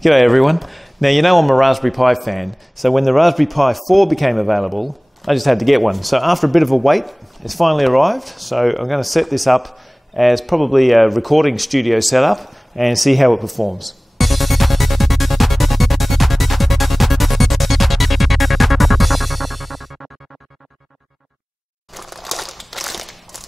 G'day everyone. Now you know I'm a Raspberry Pi fan, so when the Raspberry Pi 4 became available, I just had to get one. So after a bit of a wait, it's finally arrived. So I'm going to set this up as probably a recording studio setup and see how it performs.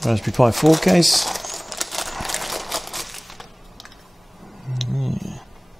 Raspberry Pi 4 case.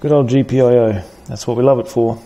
Good old GPIO, that's what we love it for.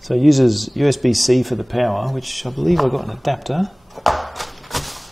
So it uses USB-C for the power, which I believe I've got an adapter,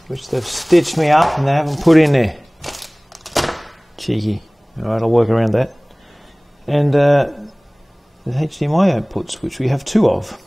which they've stitched me up and they haven't put in there. Cheeky. Alright, I'll work around that. And uh, the HDMI outputs, which we have two of.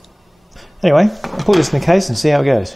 Anyway, I'll put this in the case and see how it goes.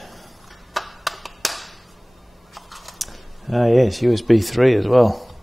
Ah yes, USB 3 as well.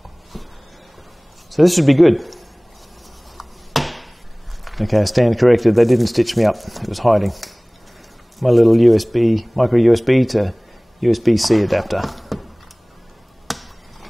So this should be good. Okay, I stand corrected. They didn't stitch me up. It was hiding. My little USB, micro USB to USB-C adapter.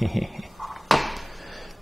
right,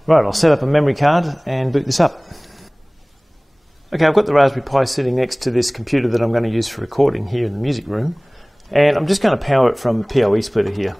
I'll set up a memory card and boot this up. Okay, I've got the Raspberry Pi sitting next to this computer that I'm going to use for recording here in the music room. And I'm just going to power it from the PoE splitter here.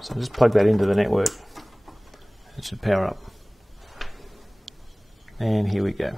So I'll just plug that into the network. It should power up. And here we go.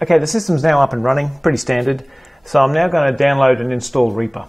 Okay, the system's now up and running, pretty standard. So I'm now going to download and install Reaper.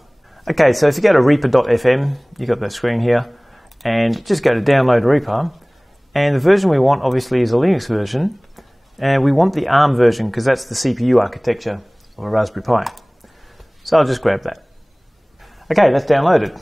Okay, so if you go to reaper.fm, you've got the screen here, and just go to download Reaper. And the version we want obviously is a Linux version, and we want the ARM version because that's the CPU architecture of a Raspberry Pi. So I'll just grab that. Okay, that's downloaded.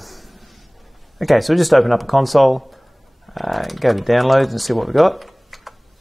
Okay, so we'll just open up a console, uh, go to downloads and see what we've got.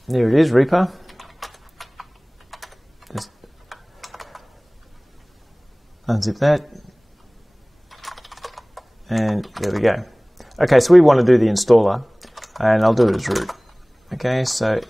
There it is, Reaper. Unzip that. And there we go. Okay, so we want to do the installer, and I'll do it as root. Okay, so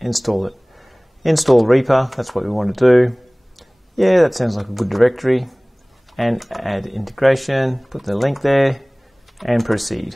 install it. Install Reaper, that's what we want to do. Yeah, that sounds like a good directory and add integration, put the link there, and proceed.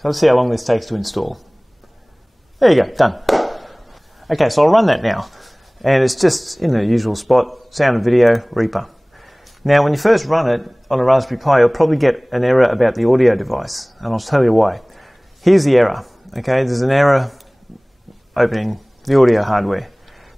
So let's see how long this takes to install. There you go, done. Okay, so I'll run that now. And it's just in the usual spot, sound and video, Reaper. Now, when you first run it on a Raspberry Pi, you'll probably get an error about the audio device, and I'll tell you why. Here's the error, okay? There's an error opening the audio hardware.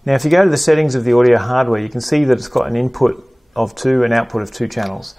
Now, if you go to the settings of the audio hardware, you can see that it's got an input of two and output of two channels.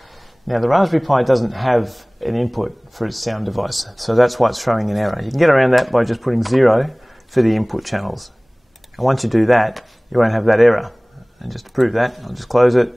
Now the Raspberry Pi doesn't have an input for its sound device, so that's why it's throwing an error. You can get around that by just putting zero for the input channels. And once you do that, you won't have that error. And just to prove that, I'll just close it,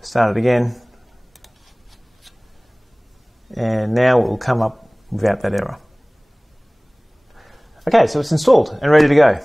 start it again, and now it will come up without that error. Okay, so it's installed and ready to go.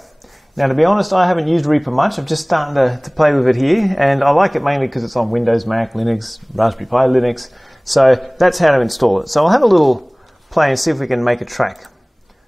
Now, to be honest, I haven't used Reaper much. I'm just starting to, to play with it here, and I like it mainly because it's on Windows, Mac, Linux, Raspberry Pi, Linux. So that's how to install it. So I'll have a little play and see if we can make a track.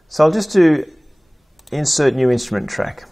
So I'll just do insert new instrument track.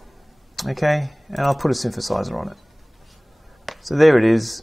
Okay, and I'll put a synthesizer on it. So there it is.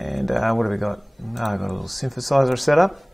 And uh, what have we got? Oh, I've got a little synthesizer set up.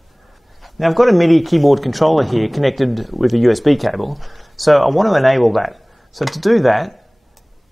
Now I've got a MIDI keyboard controller here connected with a USB cable. So I want to enable that. So to do that,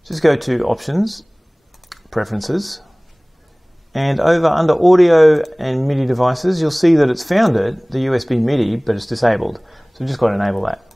just go to Options, Preferences, and over under Audio and MIDI devices, you'll see that it's found it, the USB MIDI, but it's disabled. So we've just got to enable that.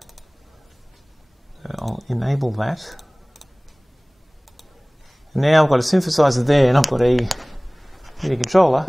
I'll enable that. Now I've got a synthesizer there and I've got a MIDI controller.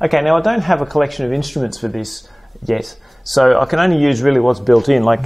Okay, now I don't have a collection of instruments for this yet, so I can only use really what's built in, like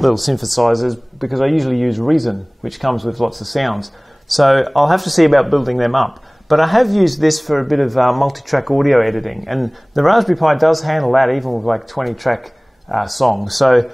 little synthesizers, because I usually use Reason, which comes with lots of sounds. So I'll have to see about building them up. But I have used this for a bit of uh, multi-track audio editing, and the Raspberry Pi does handle that even with like 20-track uh, songs. So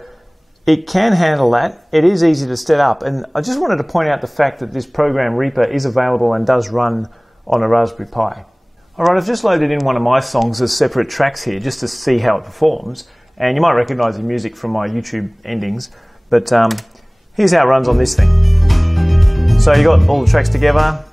it can handle that. It is easy to set up, and I just wanted to point out the fact that this program Reaper is available and does run on a Raspberry Pi. Alright, I've just loaded in one of my songs as separate tracks here just to see how it performs. And you might recognize the music from my YouTube endings. But um, here's how it runs on this thing. So you got all the tracks together.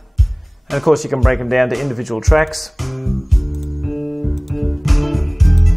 And of course you can break them down to individual tracks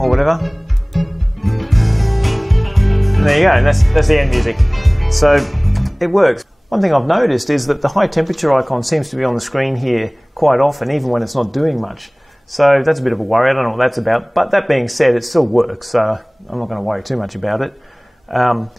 or whatever. There you go, and that's, that's the end music. So it works. One thing I've noticed is that the high temperature icon seems to be on the screen here quite often, even when it's not doing much. So that's a bit of a worry. I don't know what that's about. But that being said, it still works, so I'm not going to worry too much about it. Um,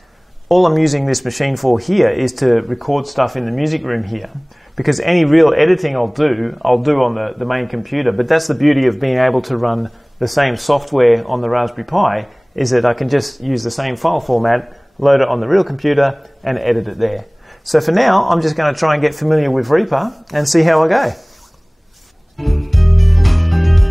all I'm using this machine for here is to record stuff in the music room here. Because any real editing I'll do, I'll do on the, the main computer. But that's the beauty of being able to run the same software on the Raspberry Pi, is that I can just use the same file format, load it on the real computer, and edit it there. So for now, I'm just going to try and get familiar with Reaper and see how I go.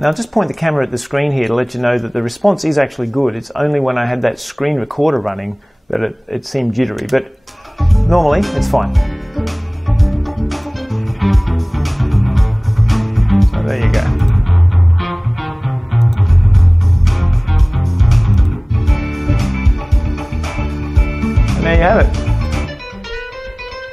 Now I'll just point the camera at the screen here to let you know that the response is actually good. It's only when I had that screen recorder running that it, it seemed jittery, but normally it's fine.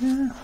Downloaded.